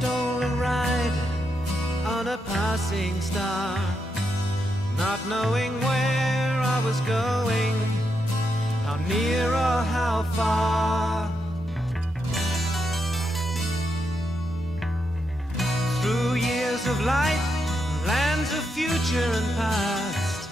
but a ride on a passing star. Not knowing where I was going, how near or how far. Through years of light, lands of future and past,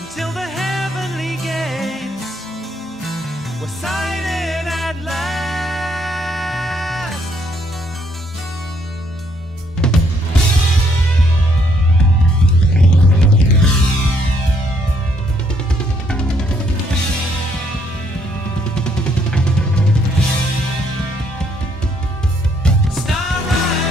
until the heavenly gates were sighted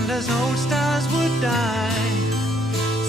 And as old stars would die,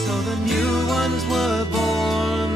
so the new ones were born.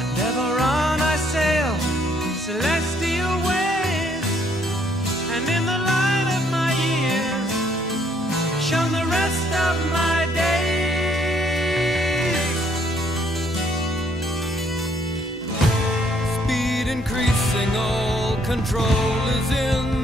And ever on I sail, celestial ways, and in the light of my years, shone the rest of my days. Speed increasing, all control is in